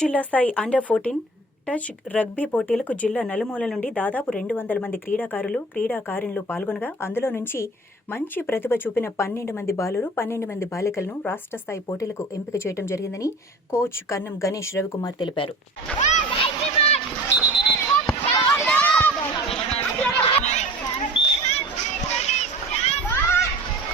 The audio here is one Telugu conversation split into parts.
జిల్లా స్థాయి అండర్ ఫోర్టీన్ టచ్ రగ్బీ పోటీలకు జిల్లా నలుమూల నుండి దాదాపు రెండు వందల మంది క్రీడాకారులు క్రీడాకారిణులు పాల్గొనగా అందులో నుంచి మంచి ప్రతిభ చూపిన పన్నెండు మంది బాలురు పన్నెండు మంది బాలికలను రాష్ట్ర స్థాయి పోటీలకు ఎంపిక చేయడం జరిగిందని కోచ్ కన్నం గణేష్ రవికుమార్ తెలిపారు.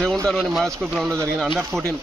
చేగుంటలోని మా స్కూల్ గ్రౌండ్లో జరిగిన అండర్ ఫోర్టీన్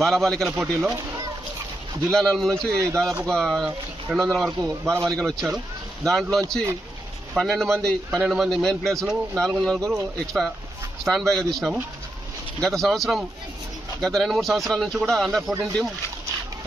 బాలబాలికల పోటీల్లో జిల్లా నలుమూల నుంచి దాదాపు ఒక రెండు వందల వరకు బాలబాలికలు వచ్చారు. దాంట్లోంచి పన్నెండు మంది పన్నెండు మంది మెయిన్ ప్లేయర్స్ను నాలుగు నలుగురు ఎక్స్ట్రా స్టాండ్ బైగా తీసినాము. గత సంవత్సరం గత రెండు మూడు సంవత్సరాల నుంచి కూడా అండర్ ఫోర్టీన్ టీం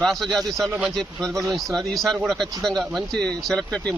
రాష్ట్ర జాతీయ స్థాయిలో మంచి ప్రతిభ ఈసారి కూడా ఖచ్చితంగా మంచి సెలెక్టెడ్ టీం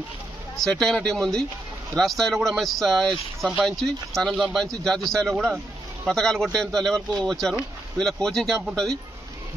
సెట్ అయిన టీం ఉంది. రాష్ట్ర స్థాయిలో కూడా మంచి సంపాదించి స్థానం సంపాదించి జాతీయ స్థాయిలో కూడా పథకాలు కొట్టేంత లెవెల్కు వచ్చారు. వీళ్ళ కోచింగ్ క్యాంప్ ఉంటుంది.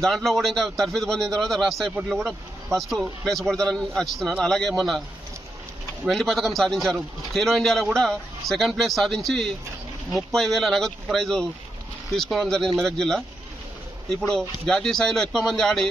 దాంట్లో కూడా ఇంకా తర్ఫీదు పొందిన తర్వాత రాష్ట్ర పోటీలో కూడా ఫస్ట్ ప్లేస్ కొడతారని ఆశిస్తున్నాను. అలాగే మొన్న వెండి పథకం సాధించారు. ఖేలో ఇండియాలో కూడా సెకండ్ ప్లేస్ సాధించి ముప్పై వేల నగదు ప్రైజు తీసుకోవడం జరిగింది మెదక్ జిల్లా. ఇప్పుడు జాతీయ స్థాయిలో ఎక్కువ మంది ఆడి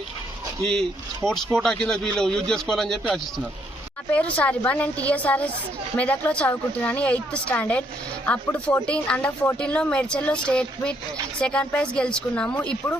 ఈ స్పోర్ట్స్ కోటా కింద వీళ్ళు యూజ్ చేసుకోవాలని చెప్పి ఆశిస్తున్నారు నా పేరు సారిబా. నేను టీఎస్ఆర్ఎస్ మెదక్లో చదువుకుంటున్నాను ఎయిత్ స్టాండర్డ్. అప్పుడు ఫోర్టీన్ అండర్ ఫోర్టీన్లో మెడ్చల్లో స్టేట్ మీట్ సెకండ్ ప్రైజ్ గెలుచుకున్నాము. ఇప్పుడు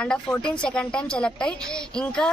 under fourteen second time select అయ్యి ఇంకా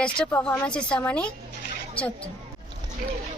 బెస్ట్ పర్ఫార్మెన్స్ ఇస్తామని చెప్తున్నాను.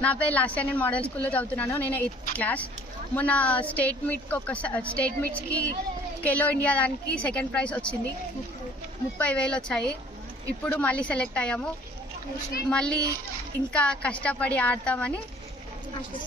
నా పేరు లాస్ట్ టైం నేను మోడల్ స్కూల్లో చదువుతున్నాను. నేను ఎయిత్ క్లాస్. మొన్న స్టేట్ మీట్కి ఒక స్టేట్ మీట్స్కి ఖేలో ఇండియా దానికి సెకండ్ ప్రైజ్ వచ్చింది. ముప్పై వేలు వచ్చాయి. ఇప్పుడు మళ్ళీ సెలెక్ట్ అయ్యాము. మళ్ళీ ఇంకా కష్టపడి ఆడతామని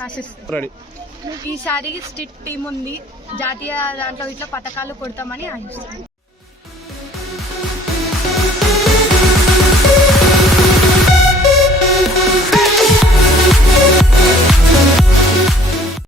ఆశిస్తున్నాం. రెడీ. ఈసారి స్టిట్ టీం ఉంది. జాతీయ దాంట్లో ఇట్లా పథకాలు కొడతామని ఆశిస్తున్నాం.